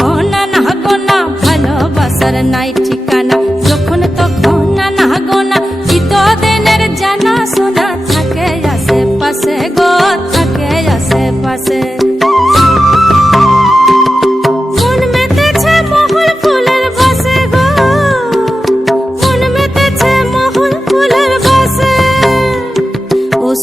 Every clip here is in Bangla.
তখন না গোনা ভালোবাসার নাই ঠিকানা। যখন তখন না গোনা চিতদিনের জানা শোনা থাকে আশেপাশে গো, থাকে আশেপাশে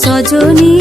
সজনী,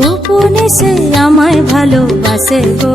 গোপনে সে আমায় ভালোবাসে গো।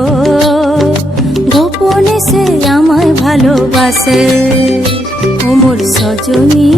গোপনে সে আমায় ভালোবাসে। ওমর সজনী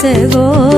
ভালোবাসে গো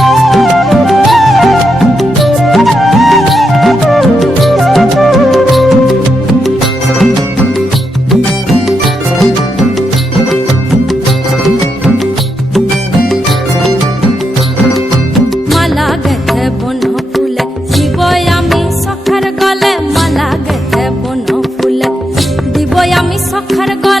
আমি সখার গলে।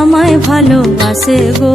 আমায় ভালোবাসে গো।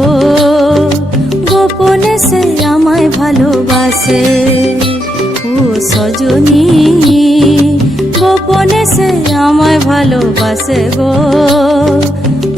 গোপনে সে আমায় ভালোবাসে। ও সজনী, গোপনে সে আমায় ভালোবাসে গো।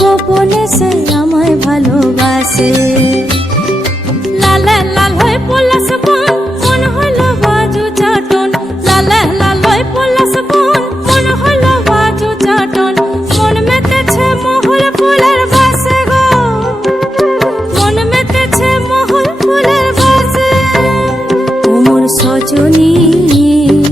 গোপনে সে আমায় ভালোবাসে। লাল লাল হয়ে পলাশ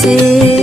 ভালোবাসে